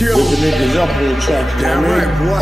With the niggas up on the track, Damn right, boy.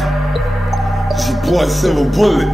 It's your boy Silver Bullet.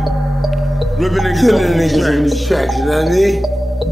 Ripping niggas Killing up on niggas the on these tracks, you know what I mean?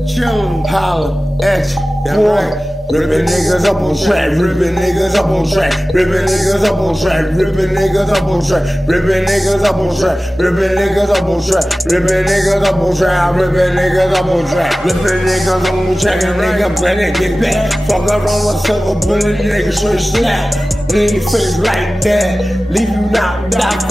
Chillin'. Holla at you, Damn boy. right. Ripping niggas up on track, ripping niggas up on track, ripping niggas up on track, ripping niggas up on track, ripping niggas up on track, ripping niggas up on track, ripping niggas up on track, ripping niggas up on track, ripping niggas up on track, and nigga better get back. Fuck around with silver bullet, nigga straight slap. Your face like that, leave you knocked out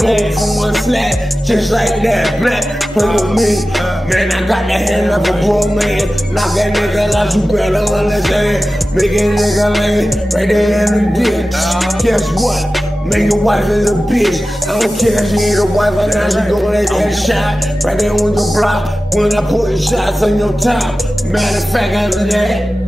cold from one slap, just like that. Black, with me, man. I got the hand of a grown man. Knock that nigga out, you better understand. Make a nigga lay right there in the ditch. Guess what? Man, your wife is a bitch. I don't care if she ain't a wife or not. She gonna get shot right there on your block. When I put the shots on your top. Matter of fact, after that.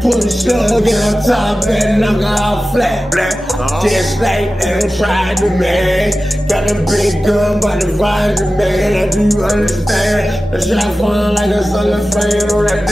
Put a slug in her top and knock out flat, black. Just like them tried to man. Got a big gun by the ride the man. Do you understand? The shot fun like a southern fan on that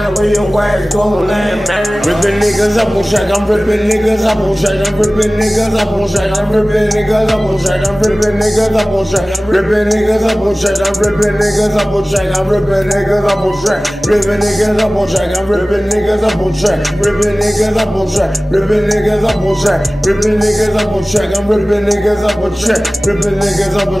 your ass gon' land, man. Ripping niggas up on track, I'm ripping niggas up on track, I'm ripping niggas up on track, I'm ripping niggas up on track, I'm ripping niggas up on track, I'm ripping niggas up on track, I'm ripping niggas up on track, I'm ripping niggas up on track, ripping niggas up on track, I'm ripping niggas up on track, ripping niggas up on track, ripping niggas up on track, ripping niggas up on track, I'm ripping niggas up on track, ripping niggas up on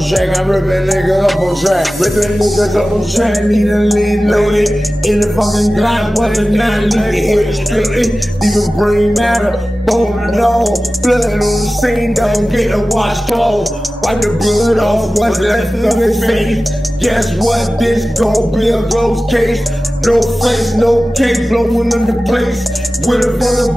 track, I'm ripping niggas up on track, ripping niggas up on track, need a lead loaded in the fucking Glock, wasn't not leave head straight, even brain matter, bone and all, blood on the scene, don't get a washcloth, wipe the blood off what's left of his face. Guess what? This gon' be a close case. No face, no case, blowing in the place. With a full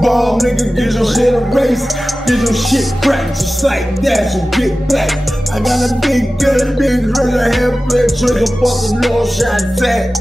ball, nigga, get your shit erased. Get your shit cracked just like that, so get back. I got a big gun, big trigger, hand plate, trigger, fucking long shot fat.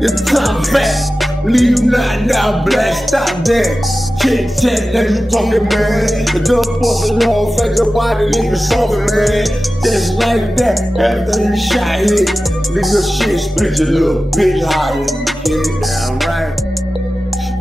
It's top fat. Leave you not now, black, stop that. Chit chat, that you talking, man. The gun fucking long, fake body, leave it soft, man. Just like that, after you shot hit. Nigga shit, split your little bitch higher the kid. Damn right.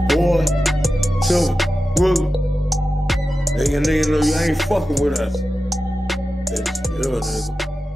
Boy, Willie. Nigga, nigga, know you ain't fucking with us. That's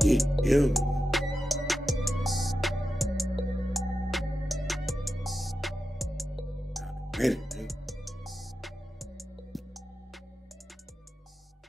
you, nigga. You.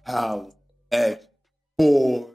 How at four.